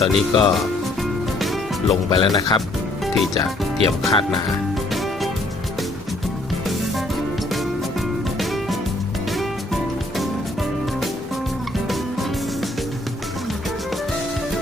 ตอนนี้ก็ลงไปแล้วนะครับ ที่จะเตรียมคาดนา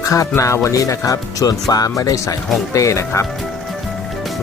คาดนาวันนี้นะครับชวนฟ้าไม่ได้ใส่ห้องเต้นะครับ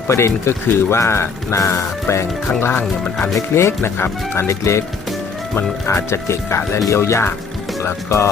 ประเด็นก็คือว่านาแปลงข้างล่างเนี่ยมันอันเล็กๆนะครับ อันเล็กๆ มันอาจจะเกะกะและเลี้ยวยาก แล้วก็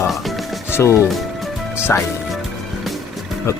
สู้ใส่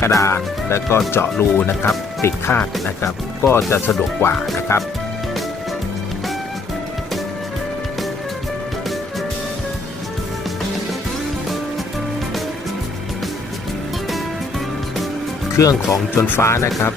กระดานแล้วก็เจาะรูนะครับ ติดคาดนะครับ ก็จะสะดวกกว่านะครับเครื่องของจนฟ้านะครับ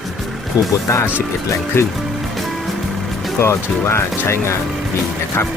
คูโบต้า 11 แรงครึ่ง ก็ถือว่าใช้งานดีนะครับ